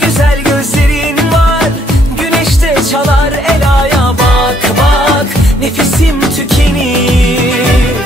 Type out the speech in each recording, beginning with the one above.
güzel gözlerin var. Güneşte çalar el aya bak bak. Nefesim tükenir.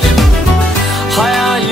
Hayal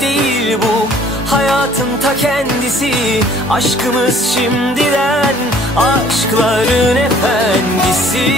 değil bu hayatın ta kendisi. Aşkımız şimdiden aşkların efendisi.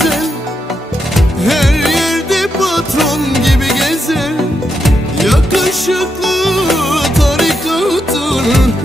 Özel Her yerde patron gibi gezer Yakışıklı tarikatır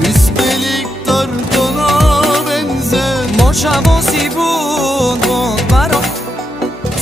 Üstelik Tarkan'a benzer. Mochavo si bun bun baro.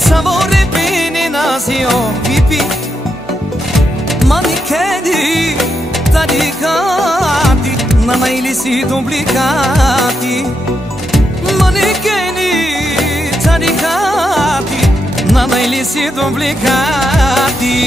Savore bene nasio pipi Mani kedi taricati Nana ilisi duplicati Manicheni taricati Nana ilisi duplicati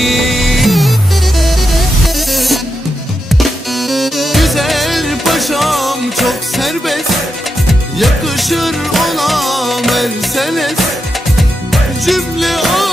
Güzel paşam çok serbest Yakışır ona Mercedes. Cümle alem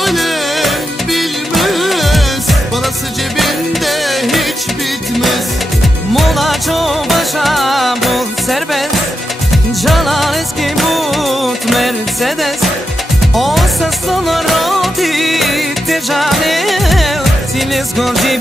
esconde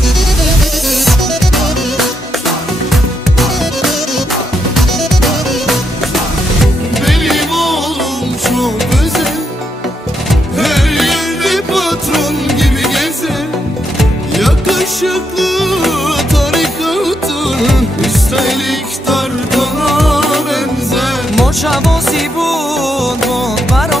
Çeliktar dona benzer Moşa vosi bun bun baro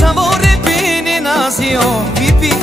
Savore bini nazio vipi.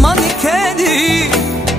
Mani kedi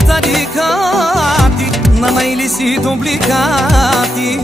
tarikati Nana ilisi duplikati.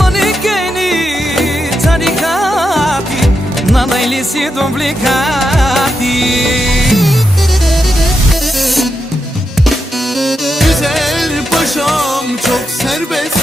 Mani kedi tarikati Nana ilisi duplikati. Güzel paşam çok serbest.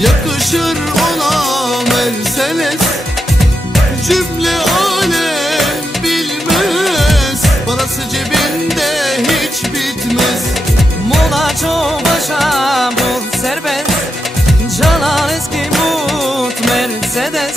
Yakışır ona Mercedes. Cümle alem bilmez. Parası cebinde hiç bitmez. Mola çobaşa bul serbest. Canan eski but Mercedes.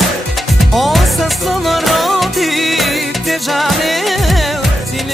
O sesler roti te janel Si